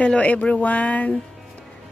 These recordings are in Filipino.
Hello everyone.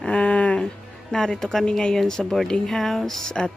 Ah, narito kami ngayon sa boarding house at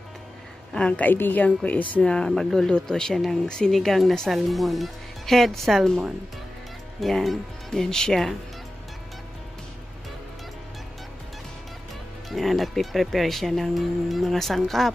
ang kaibigan ko is na magluluto siya ng sinigang na salmon. Head salmon. Yan. Yan siya. Yan. Nagpiprepare siya ng mga sangkap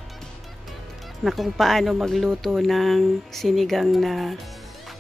na kung paano magluto ng sinigang na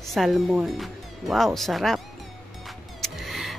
salmon. Wow, sarap.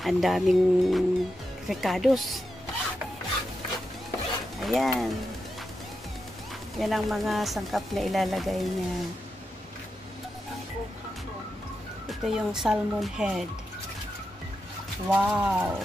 Ang daming recados. Ayan. Yan ang mga sangkap na ilalagay niya. Ito yung salmon head. Wow!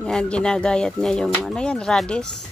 Yan, ginagayat niya yung, ano yan, radish.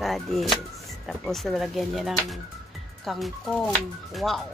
Radish. Tapos, lalagyan niya ng kangkong. Wow!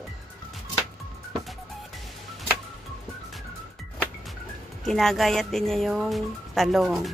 Ginagayat din niya yung talong.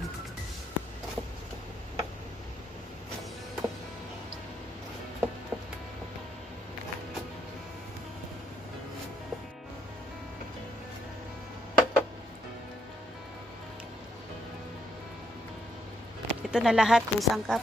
Ito na lahat yung sangkap.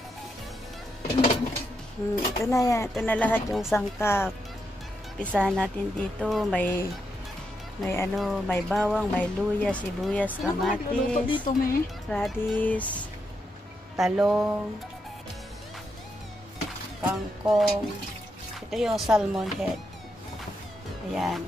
Hmm, ito na yan. Ito na lahat yung sangkap. Pisahan natin dito. May may ano, may bawang, may luya, sibuyas, Ano kamatis, radish, talong, kangkong. Ito yung salmon head. Ayan.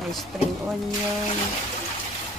May spring onion,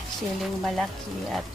siling malaki at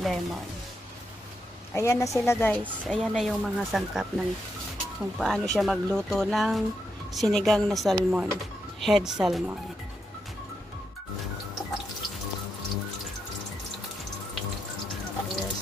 lemon. Ayan na sila guys. Ayan na yung mga sangkap ng kung paano siya magluto ng sinigang na salmon. Head salmon. Tapos,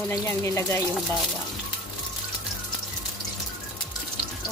una niyang nilagay yung bawang.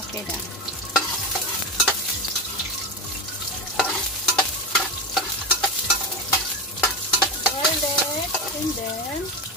Okay na. Garlic. And then,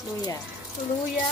Luya. luya.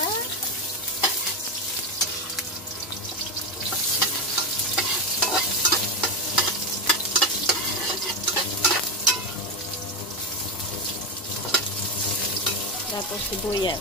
Tapos sibuyas.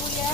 Luya.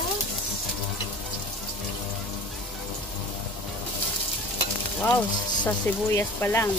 Wow, sa sibuyas pa lang.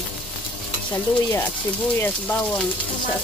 Sa luya at sibuyas, bawang, sa,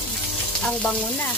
ang bango na.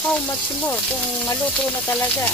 How much more kung maluto na talaga?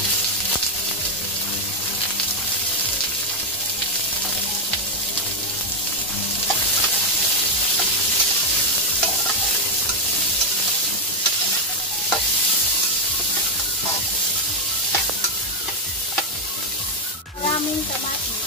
Maraming kamatis.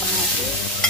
Kamatis.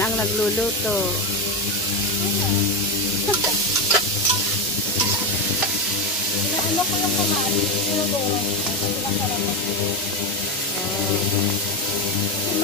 Ayan, ang nagluluto. Inaano ko yung kamatis. Sinuguro. Kasi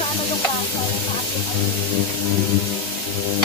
maano yung ating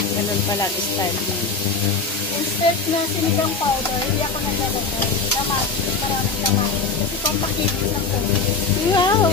Ganun pala ang style mo. Instead na sinigang powder, hindi ako naglalagay. Kamatis. Maraming kamatis. Kasi pampakinis ng konti. Wow!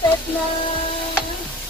Instead na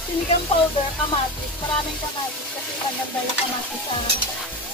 sinigang powder, kamatis. Maraming kamatis. Kasi maganda yung kamatis sa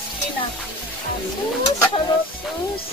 skin natin. Sus! Charot! Sus!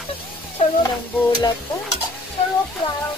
Charot! Ilang bulat pa. Charot lang!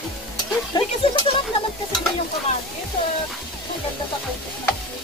Ay, kasi masarap naman kasi din yung kamatis. Uh, maganda sa kultus natin.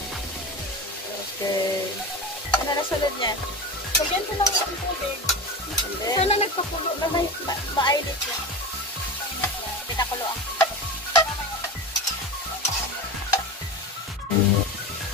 Okay. Ano na sunod niya? Lagyan ko lang ng tubig. Sana nagpakulo na may ma maainit yan. Pinakulo ang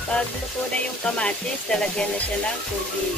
pag luto na yung kamatis, lalagyan na siya ng tubig.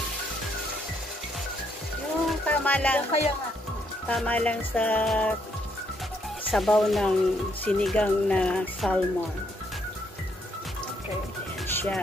Yung tama lang, tama lang sa sabaw ng sinigang na salmon. Okay, ayan siya.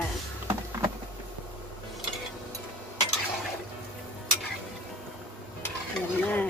Ayan na.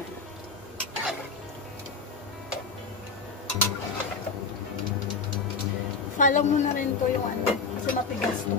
Ihalo mo na rin to yung ano, kasi matigas to.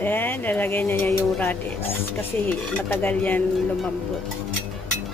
Then, lalagay na niya yung radish. Kasi matagal yan lumambot.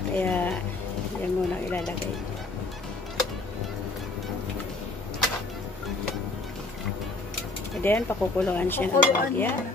Kaya, yan muna ilalagay niya. And then, pakukuluan siya ng Pakuluan bagya. mo na.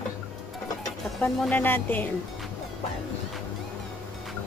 Takpan muna natin Takpan.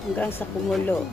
hanggang sa ano.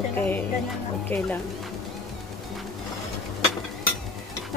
Okay. Okay lang.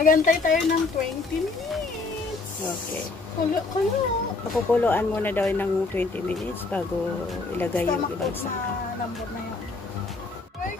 Nagantay tayo ng 20 minutes. Okay. Kulo, kulo. Pakukuluan muna daw ng 20 minutes bago ilagay yung Basta ibang makot sa. na lambot na yun.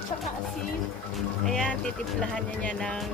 Tsaka asin. Ayan, titiplahan niya niya ng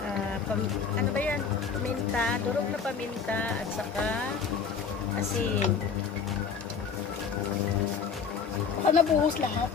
ah, pam- ano ba yan? Paminta, durog na paminta at saka asin. Baka nabuhos lahat.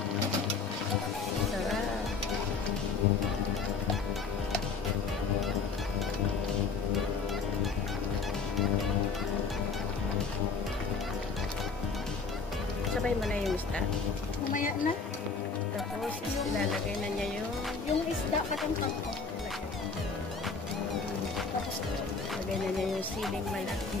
Lagay na niya yung siling malaki.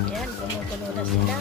Ayan, kumukulo na sila.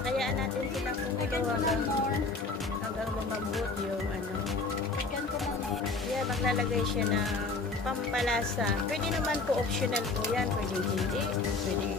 Kayaan natin Lagyan kumulo hanggang, hanggang lumambot yung ano. Maglalagay siya ng pampalasa. Pwede naman po optional po yan. Pwede hindi. Pwede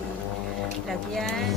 lagyan.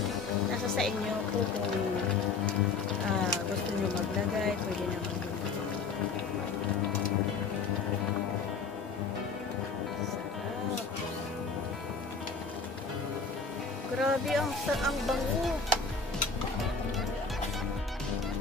Nasa sa inyo po kung ah, gusto nyo maglagay. Pwede naman din. Sarap. Grabe ang, ang bango.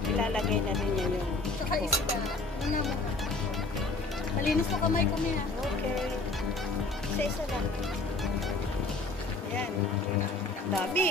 Ilalagay na rin niya yung Tsaka isda. Muna muna. Malinis mo kamay ko niya. Okay. Isa-isa lang. Ayan. Dami.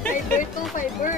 Fiber to, fiber.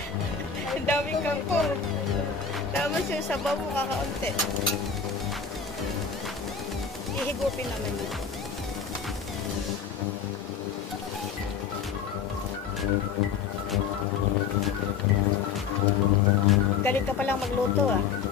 Ang daming kangko. Tapos yung sabaw mo kakaunti. Ihigupin naman yun. Galing ka palang magluto ah.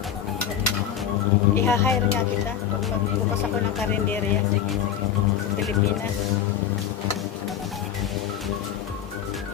Iha-hire nga kita pag magbukas ako ng karinderya sa Pilipinas.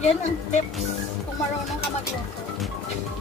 Yan ang tips kung marunong ka magluto.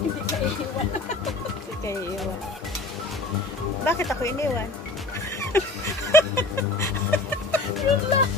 Hindi ka iiwan. Hindi kayo iwan. Bakit ako iniwan? Yun lang.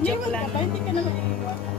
Joke lang. ka? Hindi ka naman iiwan.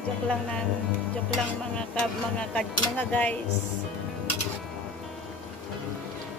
Joke lang na, joke lang mga ka, mga ka- mga guys.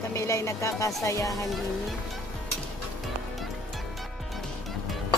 Kami lang nagkakasayahan din.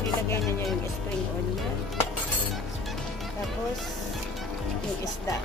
Nilagay na niya yung spring onion. Tapos, yung isda.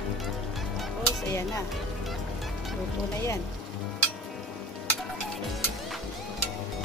Tapos, ayan na. Luto na yan.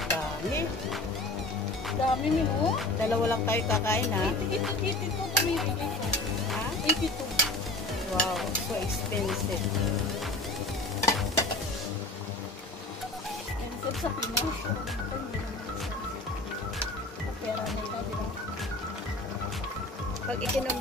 Dami. Dami no? Dalawa lang tayo kakain ha. 80, 80, 82 tumibili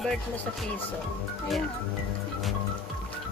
i-convert mo sa piso, yeah.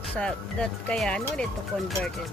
sa that kaya ano ulit to convert it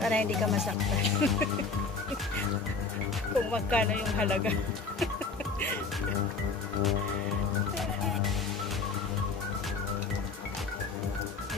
para hindi ka masaktan kung magkano yung halaga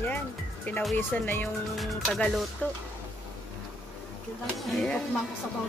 ayan pinawisan na yung tagaluto Kailangan Ayan. yeah. ko sa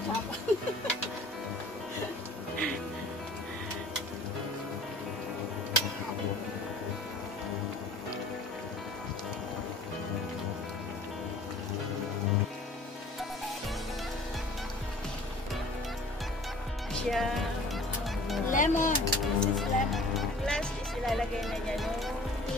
siya. Lemon. This is lemon. Last is ilalagay na niya no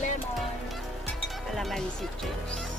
Lemon. calamansi juice.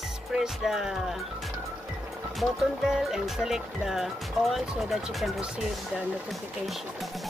Pre- press the button bell and select the all so that you can receive the notification.